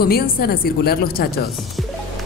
Comienzan a circular los chachos.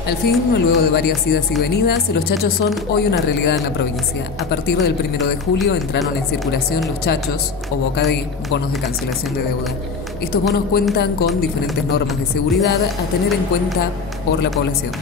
Al fin, luego de varias idas y venidas, los chachos son hoy una realidad en la provincia. A partir del 1 de julio entraron en circulación los chachos, o boca de bonos de cancelación de deuda. Estos bonos cuentan con diferentes normas de seguridad a tener en cuenta por la población.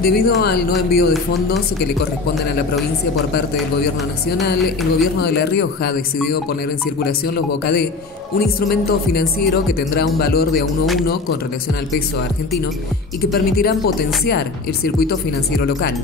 Debido al no envío de fondos que le corresponden a la provincia por parte del Gobierno Nacional, el Gobierno de La Rioja decidió poner en circulación los Bocadé, un instrumento financiero que tendrá un valor de a 1 con relación al peso argentino y que permitirán potenciar el circuito financiero local.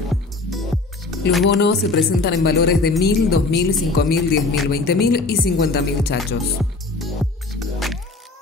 Los bonos se presentan en valores de 1.000, 2.000, 5.000, 10.000, 20.000 y 50.000 chachos.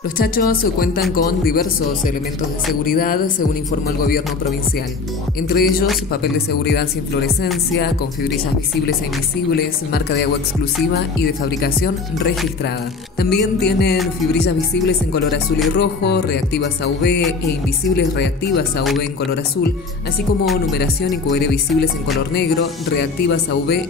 Los chachos cuentan con diversos elementos de seguridad, según informó el gobierno provincial. Entre ellos, papel de seguridad sin fluorescencia, con fibrillas visibles e invisibles, marca de agua exclusiva y de fabricación registrada. También tienen fibrillas visibles en color azul y rojo, reactivas a UV e invisibles reactivas a en color azul, así como numeración y QR visibles en color negro, reactivas a UV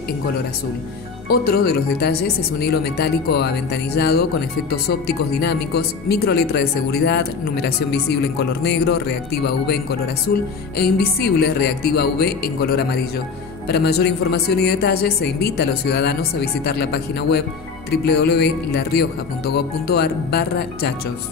en color azul. Otro de los detalles es un hilo metálico aventanillado con efectos ópticos dinámicos, microletra de seguridad, numeración visible en color negro, reactiva UV en color azul e invisible reactiva UV en color amarillo. Para mayor información y detalles se invita a los ciudadanos a visitar la página web www.larrioja.gov.ar barra chachos.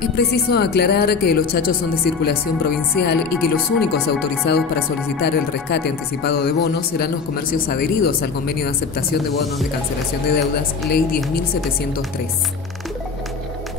Es preciso aclarar que los chachos son de circulación provincial y que los únicos autorizados para solicitar el rescate anticipado de bonos serán los comercios adheridos al convenio de aceptación de bonos de cancelación de deudas, Ley 10.703.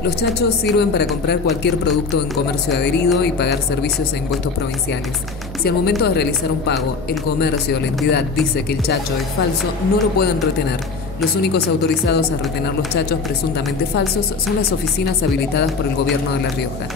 Los chachos sirven para comprar cualquier producto en comercio adherido y pagar servicios e impuestos provinciales. Si al momento de realizar un pago el comercio o la entidad dice que el chacho es falso, no lo pueden retener los únicos autorizados a retener los chachos presuntamente falsos son las oficinas habilitadas por el gobierno de La Rioja.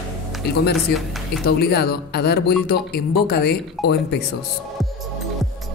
El comercio está obligado a dar vuelto en boca de o en pesos.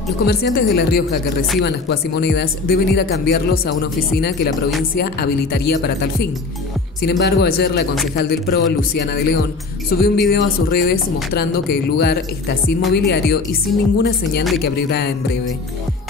Los comerciantes de La Rioja que reciban las cuasimonedas deben ir a cambiarlos a una oficina que la provincia habilitaría para tal fin. Sin embargo, ayer la concejal del PRO, Luciana de León, subió un video a sus redes mostrando que el lugar está sin mobiliario y sin ninguna señal de que abrirá en breve.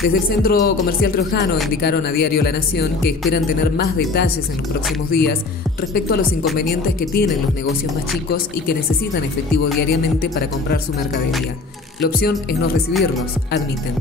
Desde el Centro Comercial Trojano indicaron a Diario La Nación que esperan tener más detalles en los próximos días respecto a los inconvenientes que tienen los negocios más chicos y que necesitan efectivo diariamente para comprar su mercadería. La opción es no recibirlos, admiten.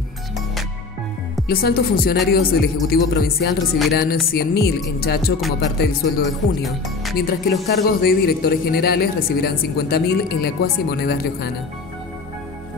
Los altos funcionarios del Ejecutivo Provincial recibirán 100.000 en Chacho como parte del sueldo de junio, mientras que los cargos de directores generales recibirán 50.000 en la cuasi moneda riojana.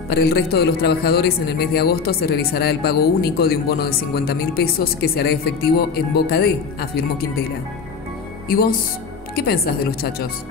Para el resto de los trabajadores, en el mes de agosto se realizará el pago único de un bono de 50 mil pesos que se hará efectivo en boca de, afirmó Quintela. ¿Y vos? ¿Qué pensás de los chachos?